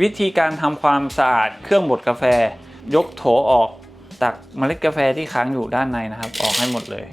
วิธีการทำความสะอาดเครื่องบดกาแฟ ยกโถออกตักเมล็ดกาแฟที่ค้างอยู่ด้านในนะครับ ออกให้หมดเลย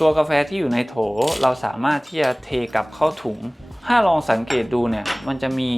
ตัวกาแฟที่อยู่ในโถเราสามารถที่จะเทกลับเข้าถุง ถ้าลองสังเกตดูเนี่ยมันจะมี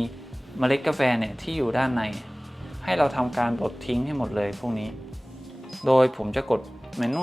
เมล็ดกาแฟเนี่ยที่อยู่ด้านใน ให้เราทำการบดทิ้งให้หมดเลยพวกนี้ โดยผมจะกดเมนู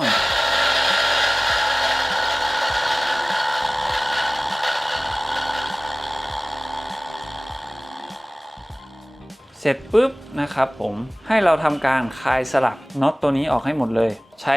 เสร็จปุ๊บนะครับผมให้เราทำการคลายสลักน็อตตัวนี้ออกให้หมดเลย ใช้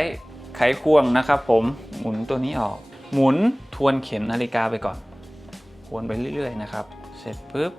ไขควงนะครับผมหมุนตัวนี้ออก หมุนทวนเข็มนาฬิกาไปก่อนวนไปเรื่อยๆนะครับ เสร็จปุ๊บ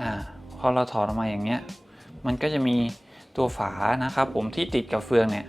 อ่าพอเราถอดออกมาอย่างเงี้ย มันก็จะมีตัวฝานะครับผมที่ติดกับเฟืองเนี่ย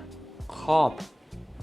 ครอบ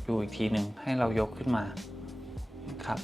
อยู่อีกทีหนึ่งให้เรายกขึ้นมาครับ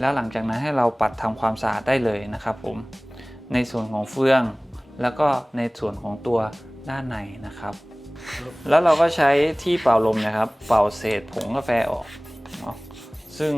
แล้วหลังจากนั้นให้เราปัดทำความสะอาดได้เลยนะครับผม ในส่วนของเฟือง แล้วก็ในส่วนของตัวด้านในนะครับ แล้วเราก็ใช้ที่เป่าลมนะครับ เป่าเศษผงกาแฟออก ซึ่ง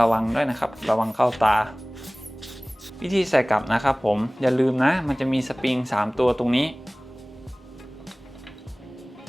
ระวังด้วยนะครับ ระวังเข้าตา วิธีใส่กลับนะครับผมอย่าลืมนะ มันจะมีสปริง 3 ตัวตรงนี้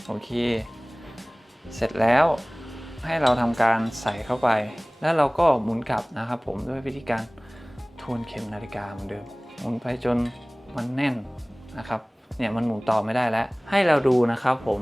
โอเค เสร็จแล้วให้เราทำการใส่เข้าไป แล้วเราก็หมุนกลับนะครับผมด้วยวิธีการทวนเข็มนาฬิกาเหมือนเดิม หมุนไปจนมันแน่นนะครับเนี่ยมันหมุนต่อไม่ได้แล้ว ให้เราดูนะครับผม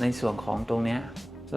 ในส่วนของตรงนี้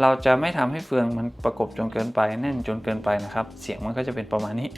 เราจะไม่ทำให้เฟืองมันประกบจนเกินไป แน่นจนเกินไปนะครับ เสียงมันก็จะเป็นประมาณนี้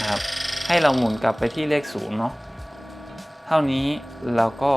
นะครับให้เราหมุนกลับไปที่เลขศูนย์เนาะเท่านี้เราก็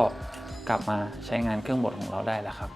กลับมาใช้งานเครื่องบดของเราได้แล้วครับ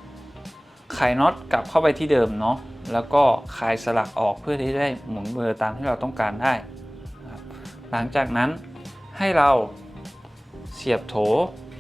ไขน็อตกลับเข้าไปที่เดิมเนาะ แล้วก็คลายสลักออกเพื่อที่จะได้หมุนเบอร์ตามที่เราต้องการได้หลังจากนั้นให้เราเสียบโถ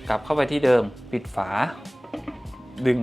กลับเข้าไปที่เดิมปิดฝา ดึง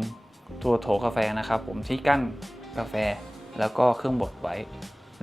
ตัวโถกาแฟนะครับ ผมที่กั้นกาแฟแล้วก็เครื่องบดไว้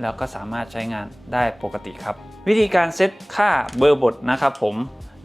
แล้วก็สามารถใช้งานได้ปกติครับ วิธีการเซตค่าเบอร์บทนะครับผม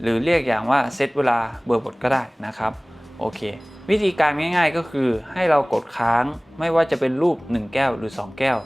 หรือเรียกอย่างว่าเซตเวลาเบอร์บทก็ได้นะครับ โอเควิธีการง่ายๆก็คือให้เรากดค้างไม่ว่าจะเป็นรูป 1 แก้วหรือ 2 แก้ว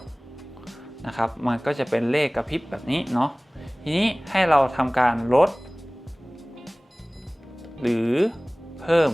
นะครับ มันก็จะเป็นเลขกระพริบแบบนี้เนาะทีนี้ให้เราทำการลด หรือเพิ่ม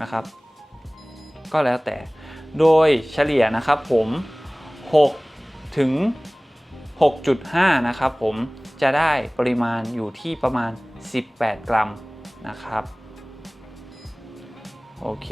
นะครับ ก็แล้วแต่โดยเฉลี่ยนะครับผม 6 ถึง 6.5 นะครับผมจะได้ปริมาณอยู่ที่ประมาณ 18 กรัมนะครับ โอเค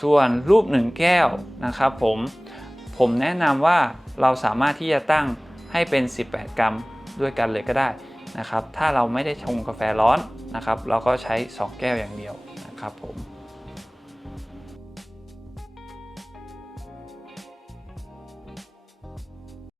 ส่วนรูปหนึ่งแก้วนะครับผมผมแนะนำว่าเราสามารถที่จะตั้งให้เป็น 18 กรัมด้วยกันเลยก็ได้นะครับ ถ้าเราไม่ได้ชงกาแฟร้อนนะครับ เราก็ใช้ 2 แก้วอย่างเดียวนะครับผม